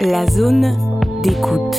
La zone d'écoute.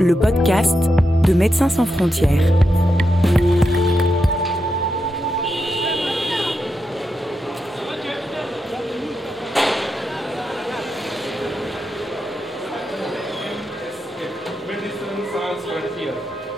Le podcast de Médecins sans frontières.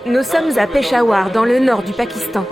Nous sommes à Peshawar, dans le nord du Pakistan.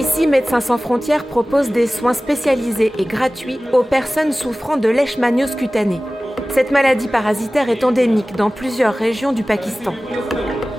Ici, Médecins sans frontières propose des soins spécialisés et gratuits aux personnes souffrant de leishmaniose cutanée. Cette maladie parasitaire est endémique dans plusieurs régions du Pakistan.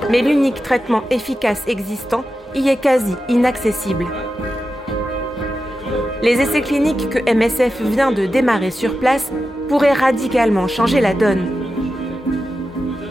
Mais l'unique traitement efficace existant y est quasi inaccessible. Les essais cliniques que MSF vient de démarrer sur place pourraient radicalement changer la donne.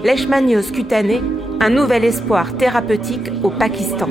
Leishmaniose cutanée, un nouvel espoir thérapeutique au Pakistan.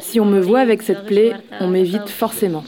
Si on me voit avec cette plaie, on m'évite forcément.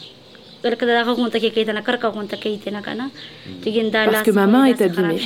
Parce que ma main est abîmée.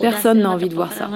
Personne n'a envie de voir ça.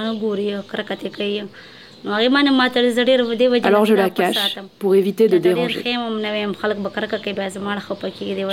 Alors je la cache pour éviter de déranger.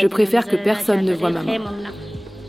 Je préfère que personne ne voit ma main.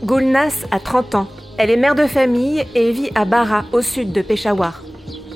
Gulnas a 30 ans. Elle est mère de famille et vit à Bara, au sud de Peshawar.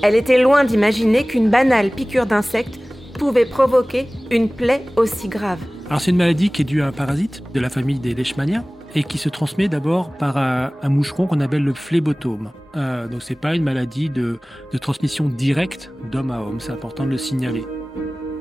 Elle était loin d'imaginer qu'une banale piqûre d'insecte pouvait provoquer une plaie aussi grave. Alors c'est une maladie qui est due à un parasite de la famille des leishmaniens et qui se transmet d'abord par un, moucheron qu'on appelle le phlébotome. Euh, donc c'est pas une maladie de transmission directe d'homme à homme, c'est important de le signaler.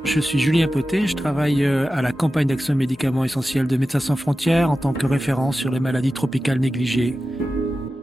Je suis Julien Poté, je travaille euh, à la campagne d'action médicaments essentiels de Médecins sans frontières en tant que référent sur les maladies tropicales négligées.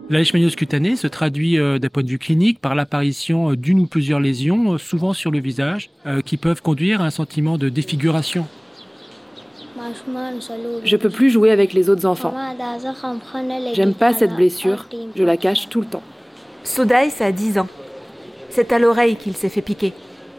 La leishmaniose cutanée se traduit euh, d'un point de vue clinique par l'apparition euh, d'une ou plusieurs lésions, souvent sur le visage, qui peuvent conduire à un sentiment de défiguration. Je peux plus jouer avec les autres enfants. J'aime pas cette blessure, je la cache tout le temps. Soudaïs a 10 ans. C'est à l'oreille qu'il s'est fait piquer.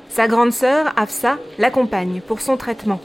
Sa grande sœur, Afsa, l'accompagne pour son traitement.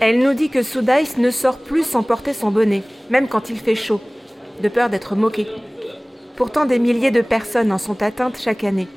Elle nous dit que Soudaïs ne sort plus sans porter son bonnet, même quand il fait chaud, de peur d'être moqué. Pourtant, des milliers de personnes en sont atteintes chaque année.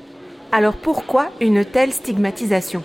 Alors pourquoi une telle stigmatisation?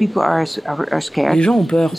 Les gens ont peur,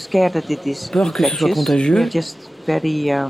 peur que ce soit contagieux. Ils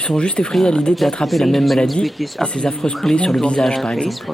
sont juste effrayés à l'idée d'attraper la même maladie et ces affreuses plaies sur le visage, par exemple.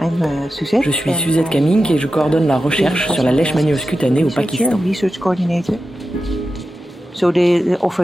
Je suis Suzette Kamink et je coordonne la recherche sur la leishmaniose cutanée au Pakistan.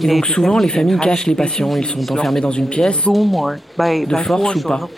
Et donc souvent, les familles cachent les patients. Ils sont enfermés dans une pièce, de force ou pas.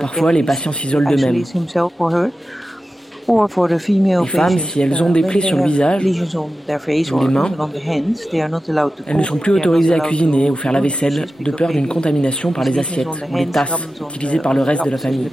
Parfois, les patients s'isolent d'eux-mêmes. Les femmes, si elles ont des plaies sur le visage ou les mains, elles ne sont plus autorisées à cuisiner ou faire la vaisselle de peur d'une contamination par les assiettes ou les tasses utilisées par le reste de la famille.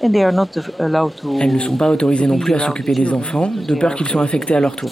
Elles ne sont pas autorisées non plus à s'occuper des enfants, de peur qu'ils soient infectés à leur tour.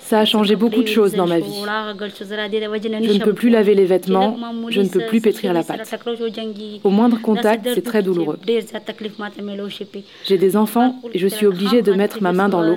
Ça a changé beaucoup de choses dans ma vie. Je ne peux plus laver les vêtements, je ne peux plus pétrir la pâte. Au moindre contact, c'est très douloureux. J'ai des enfants et je suis obligée de mettre ma main dans l'eau.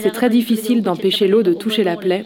C'est très difficile d'empêcher l'eau de toucher la plaie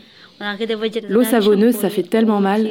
L'eau savonneuse, ça fait tellement mal.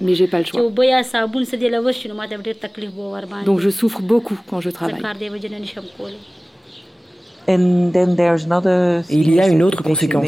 Mais j'ai pas le choix. Donc je souffre beaucoup quand je travaille. Et il y a une autre conséquence.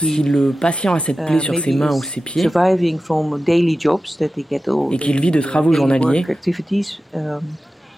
Si le patient a cette plaie sur ses mains ou ses pieds et qu'il vit de travaux journaliers,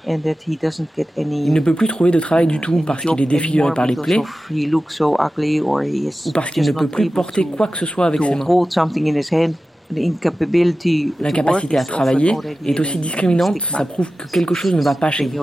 il ne peut plus trouver de travail du tout parce qu'il est défiguré par les plaies ou parce qu'il ne peut plus porter quoi que ce soit avec ses mains. L'incapacité à travailler est aussi discriminante, ça prouve que quelque chose ne va pas chez lui.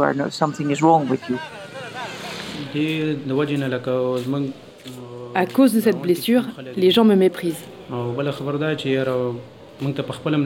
À cause de cette blessure, les gens me méprisent.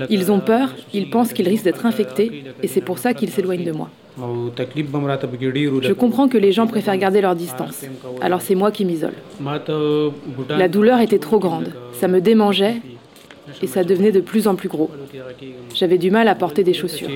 Ils ont peur, ils pensent qu'ils risquent d'être infectés et c'est pour ça qu'ils s'éloignent de moi. Je comprends que les gens préfèrent garder leur distance, alors c'est moi qui m'isole. La douleur était trop grande, ça me démangeait et ça devenait de plus en plus gros. J'avais du mal à porter des chaussures.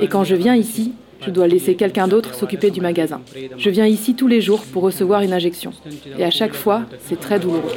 Et quand je viens ici, je dois laisser quelqu'un d'autre s'occuper du magasin. Je viens ici tous les jours pour recevoir une injection. Et à chaque fois, c'est très douloureux.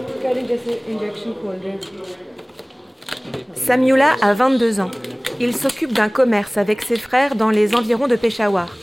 Samyula a 22 ans. Il s'occupe d'un commerce avec ses frères dans les environs de Peshawar.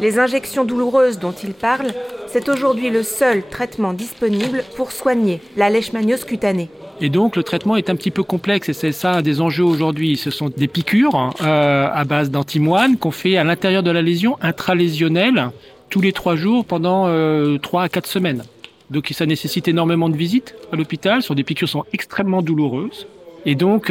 Les injections douloureuses dont il parle, c'est aujourd'hui le seul traitement disponible pour soigner la leishmaniose cutanée. Et donc le traitement est un petit peu complexe et c'est ça un des enjeux aujourd'hui. Ce sont des piqûres euh, à base d'antimoine qu'on fait à l'intérieur de la lésion intralésionnelle tous les trois jours pendant euh, trois à quatre semaines. Donc ça nécessite énormément de visites à l'hôpital. Ce sont des piqûres sont extrêmement douloureuses. Et donc,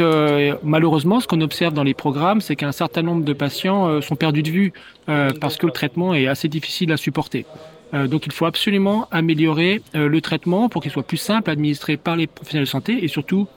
euh, malheureusement, ce qu'on observe dans les programmes, c'est qu'un certain nombre de patients euh, sont perdus de vue euh, parce que le traitement est assez difficile à supporter. donc, il faut absolument améliorer le traitement pour qu'il soit plus simple à administrer par les professionnels de santé et surtout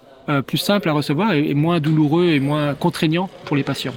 plus simple à recevoir et, moins douloureux et moins contraignant pour les patients.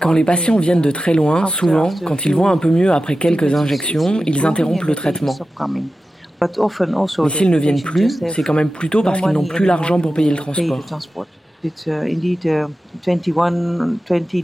Quand les patients viennent de très loin, souvent, quand ils vont un peu mieux après quelques injections, ils interrompent le traitement. Mais s'ils ne viennent plus, c'est quand même plutôt parce qu'ils n'ont plus l'argent pour payer le transport. Uh,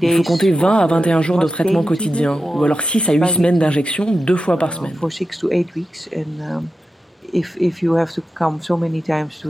Il faut compter 20 à uh, 21 jours de traitement quotidien, ou alors 6 à 8 semaines d'injection deux fois par semaine.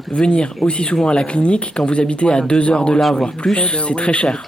Venir aussi souvent à la clinique quand vous habitez à deux heures de là, voire plus, c'est très cher.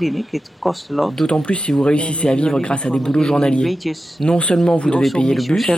D'autant plus si vous réussissez à vivre grâce à des boulots journaliers. Non seulement vous devez payer le bus,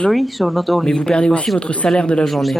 mais vous perdez aussi votre salaire de la journée.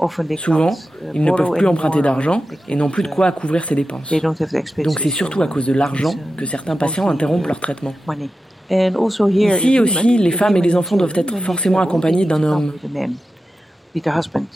Uh, souvent, uh, ils ne peuvent plus emprunter d'argent et n'ont plus de quoi couvrir ces dépenses. Donc c'est surtout à cause de l'argent que certains patients interrompent leur traitement. Ici aussi, les femmes et les enfants doivent être forcément accompagnés d'un homme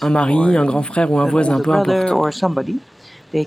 un mari, un grand frère ou un voisin, peu importe. Uh,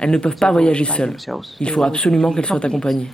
elles ne peuvent pas voyager seules. Il faut absolument qu'elles soient accompagnées.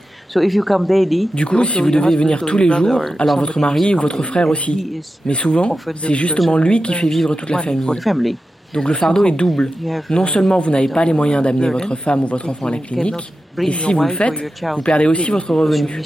Du coup, si vous devez venir tous les jours, alors votre mari ou votre frère aussi. Mais souvent, c'est justement lui qui fait vivre toute la famille. Donc le fardeau est double. Non seulement vous n'avez pas les moyens d'amener votre femme ou votre enfant à la clinique, et si vous le faites, vous perdez aussi votre revenu.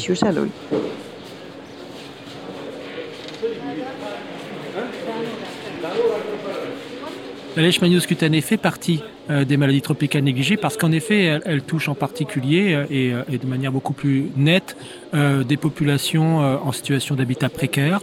La leishmaniose cutanée fait partie euh, des maladies tropicales négligées parce qu'en effet, elle, touche en particulier euh, euh, et, de manière beaucoup plus nette des populations en situation d'habitat précaire.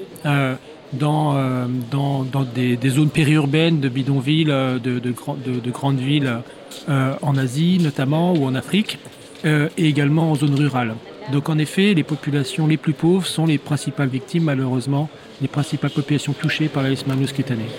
dans, des, zones périurbaines de bidonvilles, de, de, grandes villes en Asie notamment ou en Afrique, et également en zone rurale. Donc en effet, les populations les plus pauvres sont les principales victimes, malheureusement, les principales populations touchées par la leishmaniose cutanée.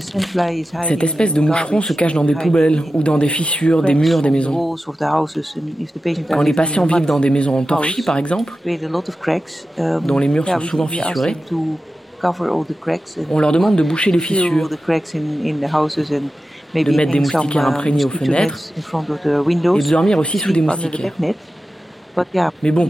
Cette espèce de moucheron se cache dans des poubelles ou dans des fissures des murs des maisons. Quand les patients vivent dans des maisons en torchis, par exemple, dont les murs sont souvent fissurés, on leur demande de boucher les fissures, de mettre des moustiquaires imprégnés aux fenêtres et de dormir aussi sous des moustiquaires. Mais bon,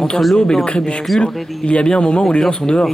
entre l'aube et le crépuscule, il y a bien un moment où les gens sont dehors.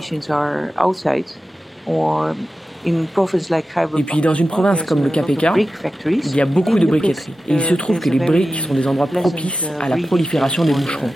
Et puis dans une province comme le KPK, il y a beaucoup de briqueteries. Et il se trouve que les briques sont des endroits propices à la prolifération des moucherons.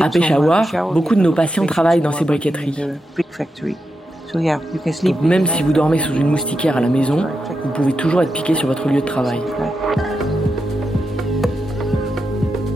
À Peshawar, beaucoup de nos patients travaillent dans ces briqueteries. Donc même si vous dormez sous une moustiquaire à la maison, vous pouvez toujours être piqué sur votre lieu de travail.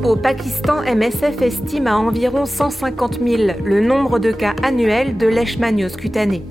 Au Pakistan, MSF estime à environ 150 000 le nombre de cas annuels de leishmaniose cutanée.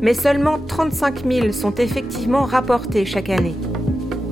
Mais seulement 35 000 sont effectivement rapportés chaque année.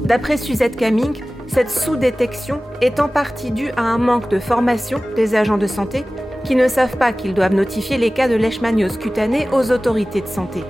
D'après Suzette Caming, cette sous-détection est en partie due à un manque de formation des agents de santé qui ne savent pas qu'ils doivent notifier les cas de leishmaniose cutanée aux autorités de santé,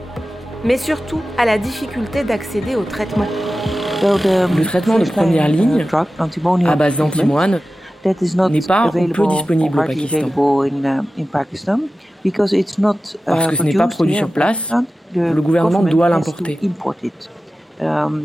mais surtout à la difficulté d'accéder au traitement. Le traitement de première ligne, à base d'antimoine, n'est pas ou peu disponible au Pakistan. Uh, Parce que ce n'est pas produit sur place, le gouvernement doit l'importer. Um,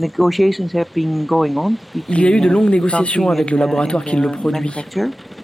Il y a eu de longues négociations avec le laboratoire qui le uh, produit,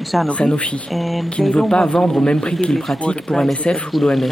Sanofi, qui ne veut pas vendre au même prix qu'il pratique pour MSF ou l'OMS.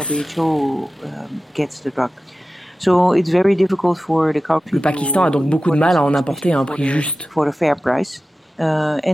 Um, le Pakistan a donc beaucoup de mal à en importer à un prix juste. Uh, uh,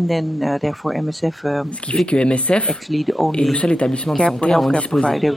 Ce qui fait que MSF est le seul établissement de santé à en disposer.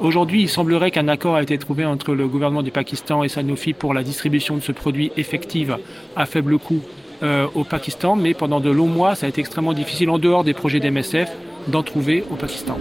Aujourd'hui, il semblerait qu'un accord a été trouvé entre le gouvernement du Pakistan et Sanofi pour la distribution de ce produit effective à faible coût euh, au Pakistan, mais pendant de longs mois, ça a été extrêmement difficile, en dehors des projets d'MSF, d'en trouver au Pakistan.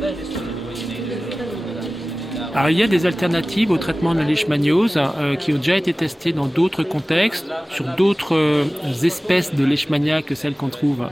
Alors, il y a des alternatives au traitement de la leishmaniose euh, qui ont déjà été testées dans d'autres contextes, sur d'autres euh, espèces de leishmania que celles qu'on trouve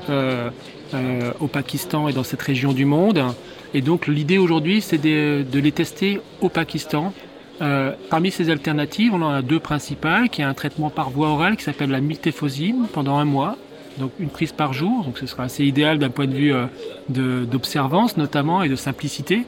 au Pakistan et dans cette région du monde. Et donc l'idée aujourd'hui, c'est de, les tester au Pakistan. Euh, parmi ces alternatives, on en a deux principales, qui est un traitement par voie orale qui s'appelle la miltefosine pendant un mois, donc une prise par jour. Donc ce sera assez idéal d'un point de vue euh, d'observance notamment et de simplicité.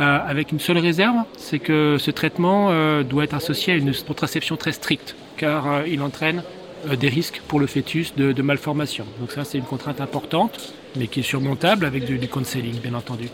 Euh, avec une seule réserve, c'est que ce traitement doit être associé à une contraception très stricte, car il entraîne des risques pour le fœtus de, malformation. Donc ça, c'est une contrainte importante, mais qui est surmontable avec du, du counseling, bien entendu.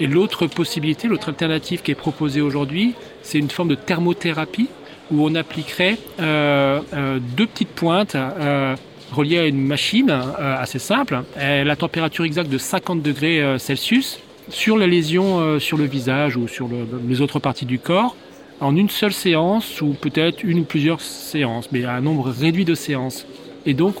Et l'autre possibilité, l'autre alternative qui est proposée aujourd'hui, c'est une forme de thermothérapie où on appliquerait euh, euh, deux petites pointes euh, reliées à une machine assez simple, la température exacte de 50 degrés Celsius sur la lésion sur le visage ou sur les autres parties du corps en une seule séance ou peut-être une ou plusieurs séances, mais à un nombre réduit de séances. Et donc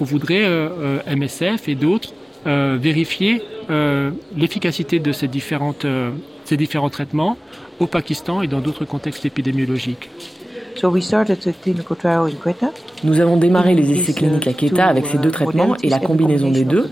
on voudrait MSF et d'autres vérifier l'efficacité de ces, différentes, euh, ces différents traitements au Pakistan et dans d'autres contextes épidémiologiques. Nous avons démarré les essais cliniques à Quetta avec ces deux traitements et la combinaison des deux.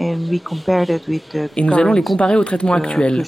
Et nous allons les comparer au traitement actuel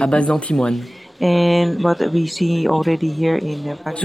à base d'antimoine. Ce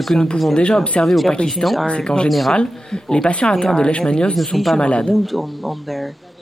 que nous pouvons déjà observer au Pakistan, c'est qu'en général, les patients atteints de leishmaniose ne sont pas malades.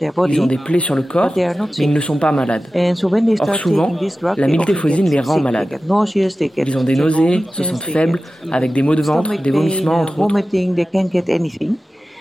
Ils ont des plaies sur le corps, mais ils ne sont pas malades. Or souvent, la miltéphosine les rend malades. Ils ont des nausées, se sentent faibles, avec des maux de ventre, des vomissements entre autres.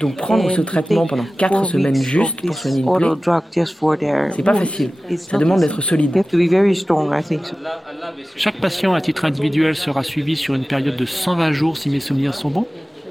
Donc prendre ce traitement pendant 4 semaines juste pour soigner une plaie, c'est pas facile. Ça demande d'être solide. Chaque patient à titre individuel sera suivi sur une période de 120 jours si mes souvenirs sont bons.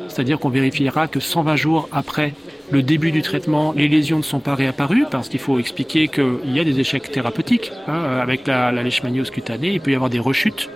C'est-à-dire qu'on vérifiera que 120 jours après le début du traitement, les lésions ne sont pas réapparues parce qu'il faut expliquer qu'il y a des échecs thérapeutiques. Hein, avec la, la leishmaniose cutanée, il peut y avoir des rechutes.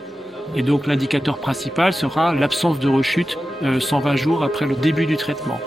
Et donc l'indicateur principal sera l'absence de rechute 120 euh, jours après le début du traitement.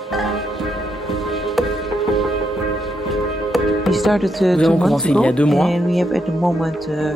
Nous avons commencé il y a deux mois.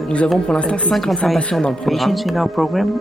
Nous avons pour l'instant 55 patients dans le programme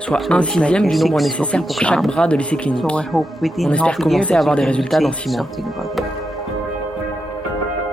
soit un sixième du nombre nécessaire pour chaque bras de l'essai clinique. On espère commencer à avoir des résultats dans six mois.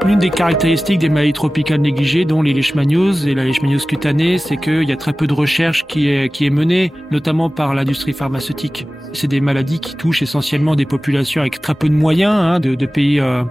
L'une des caractéristiques des maladies tropicales négligées, dont les leishmanioses et la leishmaniose cutanée, c'est qu'il y a très peu de recherche qui est, qui est menée, notamment par l'industrie pharmaceutique. C'est des maladies qui touchent essentiellement des populations avec très peu de moyens, hein, de, de, pays euh, euh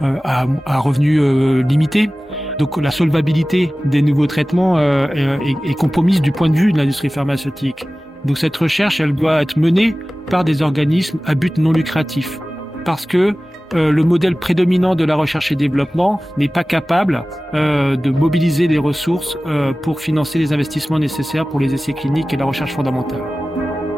à, à, revenus euh, limités. Donc la solvabilité des nouveaux traitements euh, est, est compromise du point de vue de l'industrie pharmaceutique. Donc cette recherche, elle doit être menée par des organismes à but non lucratif. Parce que euh, le modèle prédominant de la recherche et développement n'est pas capable euh, de mobiliser des ressources euh, pour financer les investissements nécessaires pour les essais cliniques et la recherche fondamentale.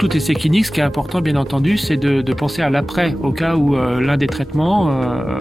Tout essai clinique, ce qui est important, bien entendu, c'est de, penser à l'après, au cas où euh, l'un des traitements euh,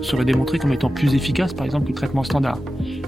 serait démontré comme étant plus efficace, par exemple, que le traitement standard.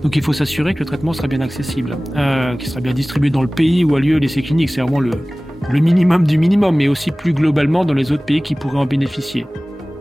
Donc il faut s'assurer que le traitement sera bien accessible, euh, qu'il sera bien distribué dans le pays où a lieu l'essai clinique. C'est vraiment le, minimum du minimum, mais aussi plus globalement dans les autres pays qui pourraient en bénéficier.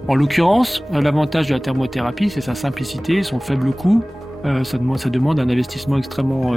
En l'occurrence, l'avantage de la thermothérapie, c'est sa simplicité, son faible coût. ça demande un investissement extrêmement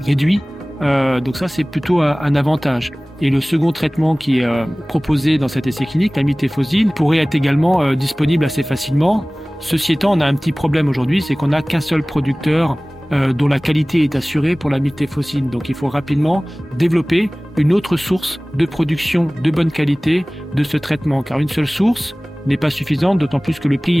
réduit. donc ça, c'est plutôt un avantage. Et le second traitement qui est euh, proposé dans cet essai clinique, la mitéphosine, pourrait être également euh, disponible assez facilement. Ceci étant, on a un petit problème aujourd'hui, c'est qu'on n'a qu'un seul producteur euh, dont la qualité est assurée pour la mitéphosine. Donc il faut rapidement développer une autre source de production de bonne qualité de ce traitement, car une seule source n'est pas suffisante, d'autant plus que le prix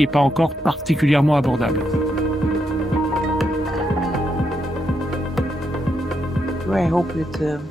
n'est pas encore particulièrement abordable.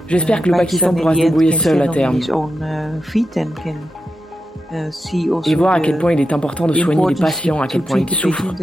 J'espère que le Pakistan pourra se débrouiller seul à terme. Uh, uh, et voir à quel point il est important de soigner les patients, à quel point ils souffrent,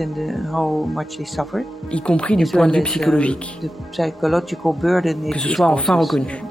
y compris du point de vue psychologique, que ce soit enfin reconnu.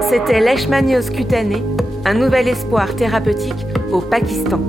C'était leishmaniose cutanée, un nouvel espoir thérapeutique au Pakistan.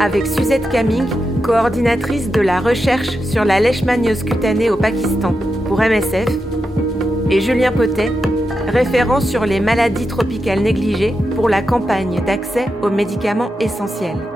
Avec Suzette Caming, coordinatrice de la recherche sur la leishmaniose cutanée au Pakistan pour MSF, et Julien Potet, référent sur les maladies tropicales négligées pour la campagne d'accès aux médicaments essentiels.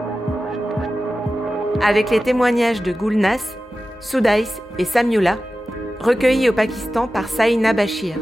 Avec les témoignages de Gulnas, Soudais et Samyula, recueillis au Pakistan par Saïna Bashir.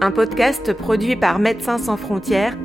Un podcast produit par Médecins sans frontières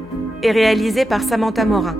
et réalisé par Samantha Morin.